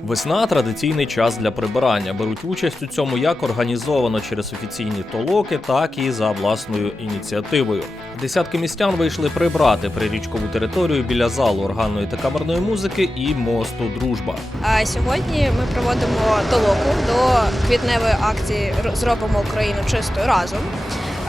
Весна традиційний час для прибирання. Беруть участь у цьому як організовано через офіційні толоки, так і за власною ініціативою. Десятки містян вийшли прибрати прирічкову територію біля залу органної та камерної музики і мосту Дружба. А сьогодні ми проводимо толоку до квітневої акції «Р- Зробимо Україну чистою разом.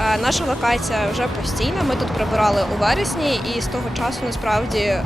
Е, Наша локація вже постійна. Ми тут прибирали у вересні, і з того часу насправді е,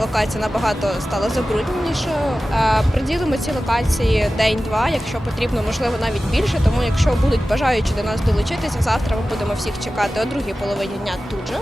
локація набагато стала забрудненішою. Е, Приділимо ці локації день-два, якщо потрібно, можливо, навіть більше. Тому, якщо будуть бажаючі до нас долучитися, завтра ми будемо всіх чекати о другій половині дня тут же.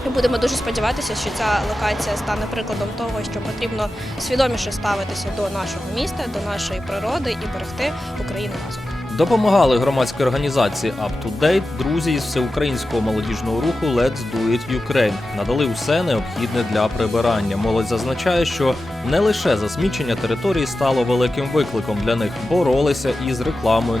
І будемо дуже сподіватися, що ця локація стане прикладом того, що потрібно свідоміше ставитися до нашого міста, до нашої природи і берегти Україну разом. Допомагали громадській організації Up друзі із всеукраїнського молодіжного руху Let's Do It Ukraine. Надали усе необхідне для прибирання. Молодь зазначає, що не лише засмічення території стало великим викликом для них, боролися із рекламою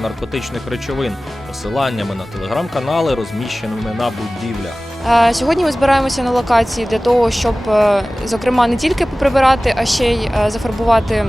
наркотичних речовин, посиланнями на телеграм-канали, розміщеними на будівлях. Е, Сьогодні ми збираємося на локації для того, щоб, е, зокрема, не тільки поприбирати, а ще й е, зафарбувати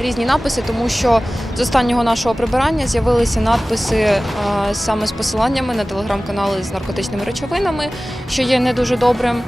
різні написи, тому що з останнього нашого прибирання з'явилися надписи е, саме з посиланнями на телеграм-канали з наркотичними речовинами, що є не дуже добрим.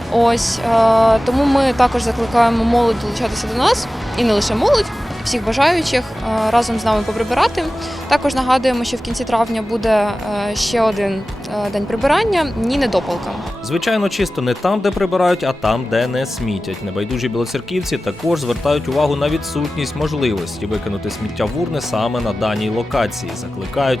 Ось е, тому ми також закликаємо молодь долучатися до нас і не лише молодь. Всіх бажаючих е, разом з нами поприбирати. Також нагадуємо, що в кінці травня буде е, ще один е, день прибирання ні недопалкам. Звичайно, чисто не там, де прибирають, а там, де не смітять. Небайдужі білоцерківці також звертають увагу на відсутність можливості викинути сміття в урни саме на даній локації. Закликають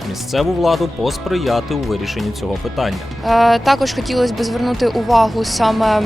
місцеву владу посприяти у вирішенні цього питання. Також хотілося б звернути увагу саме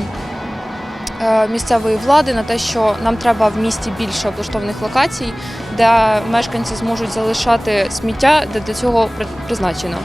місцевої влади на те, що нам треба в місті більше облаштованих локацій, де мешканці зможуть залишати сміття, де для цього призначено.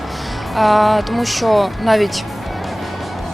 Е, Тому що навіть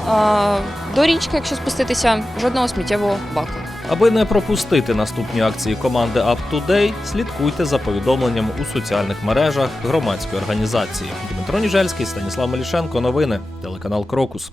е, до річки, якщо спуститися, жодного сміттєвого баку. Аби не пропустити наступні акції команди Up to слідкуйте за повідомленням у соціальних мережах громадської організації. Дмитро Ніжельський, Станіслав Мелішенко. Новини, телеканал Крокус.